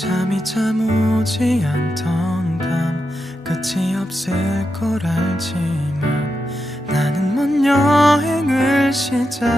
잠이 참 오지 않던 밤 끝이 없을 걸 알지만 나는 먼 여행을 시작했죠.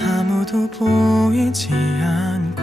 아무도 보이지 않고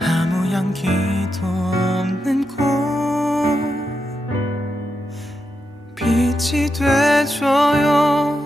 아무 향기도 없는 곳. 빛이 돼줘요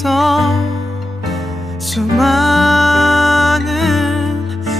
보이던 수많은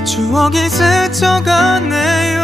추억이 스쳐가네요.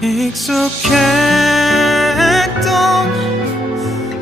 익숙했던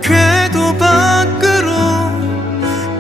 궤도 밖으로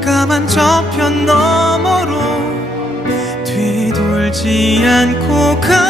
까만 저편 너머로 뒤돌지 않고 가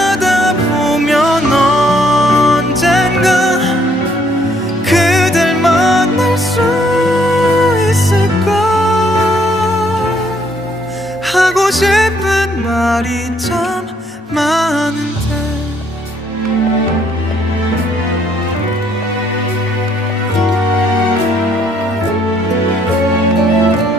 하고 싶은 말이 참 많은데.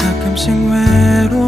가끔씩 외로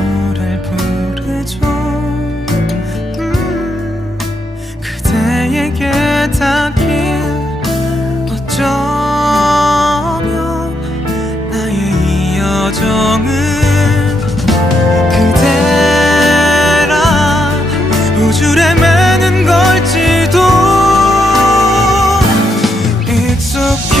익숙했던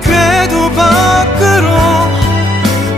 궤도 밖으로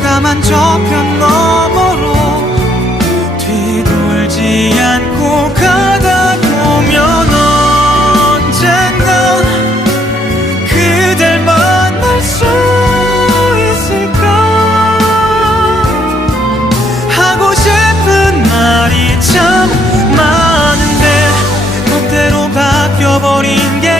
까만 저편 너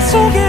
속에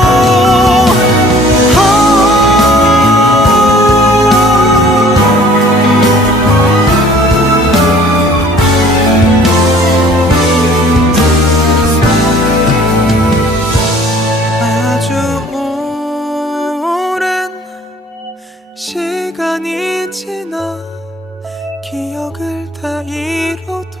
기억을 다 잃어도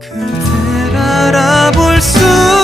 그댈 알아볼 수